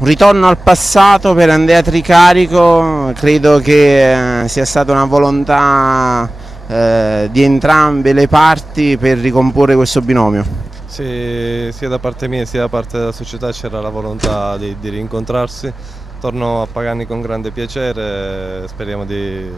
Un ritorno al passato per Andrea Tricarico, credo che eh, sia stata una volontà eh, di entrambe le parti per ricomporre questo binomio. Sì, sia da parte mia sia da parte della società c'era la volontà di, di rincontrarsi. Torno a Pagani con grande piacere, speriamo di,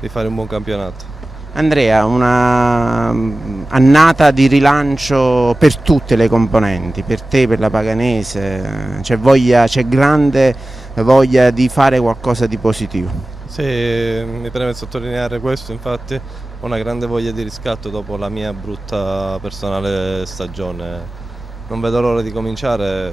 di fare un buon campionato. Andrea, una mm, annata di rilancio per tutte le componenti, per te, per la Paganese, c'è, voglia, c'è grande voglia di fare qualcosa di positivo. Sì, mi preme sottolineare questo, infatti ho una grande voglia di riscatto dopo la mia brutta personale stagione. Non vedo l'ora di cominciare,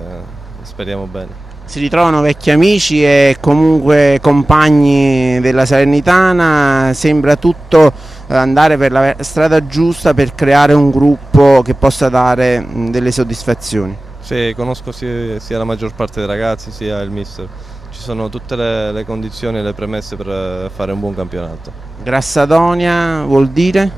speriamo bene si ritrovano vecchi amici e comunque compagni della Salernitana, sembra tutto eh, andare per la strada giusta per creare un gruppo che possa dare delle soddisfazioni. Sì, conosco sia, sia, la maggior parte dei ragazzi sia il mister, ci sono tutte le, le condizioni e le premesse per eh, fare un buon campionato. Grassadonia vuol dire?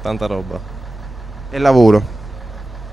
Tanta roba. E lavoro?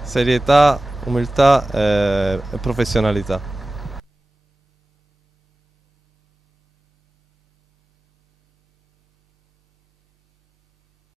Serietà, umiltà e professionalità.